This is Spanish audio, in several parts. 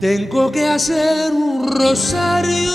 Tengo que hacer un rosario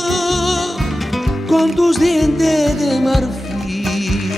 con tus dientes de marfil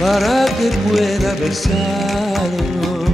para que pueda besarlo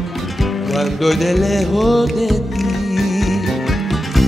cuando de lejos de ti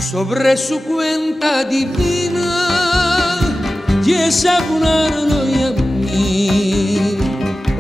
sobre su cuenta divina y abonarlo y a mí.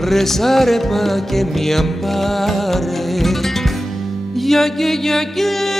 Rezaré para que me ampare. Y aquella que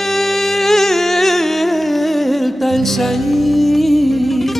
el salir.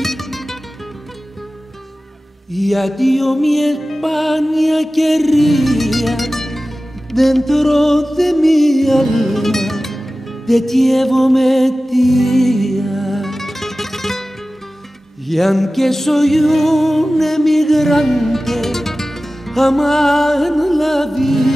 Y adiós mi España querría dentro de mi alma de llevo metía y aunque soy un emigrante en la vida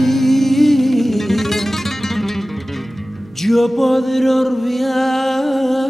yo podré olvidar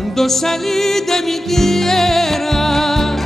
Cuando salí de mi tierra,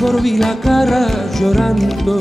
volví la cara llorando,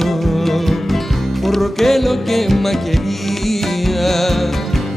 porque lo que me quería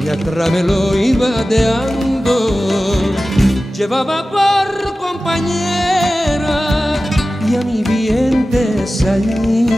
y atrás me lo iba deando. Llevaba por compañera y a mi bien salí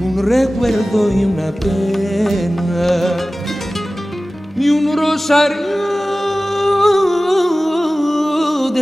un recuerdo y una pena y un rosario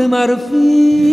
μαρφή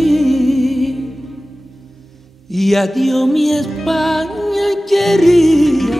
γιατί ομοί Εσπάνια κερία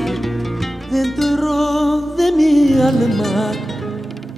δεν τρώδε μη αλμά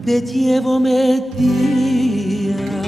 δεν τσιεύω με τία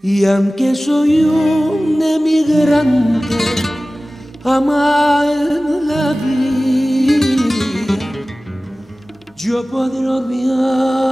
ή αν και σωιούν εμιγραντέ άμα εν λαβή και ο ποδρόμιος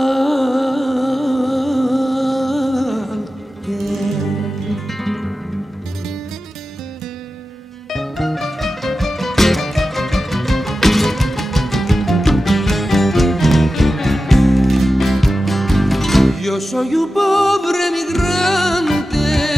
Yo soy un pobre migrante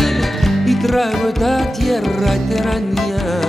y traigo esta tierra extraña.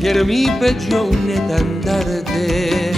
Y mi pecho un estandarte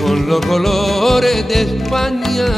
con los colores de España,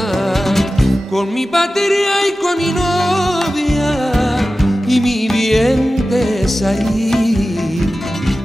con mi patria y con mi novia y mi bien de salir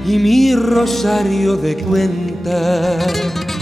y mi rosario de cuentas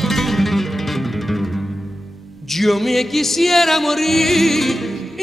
yo me quisiera morir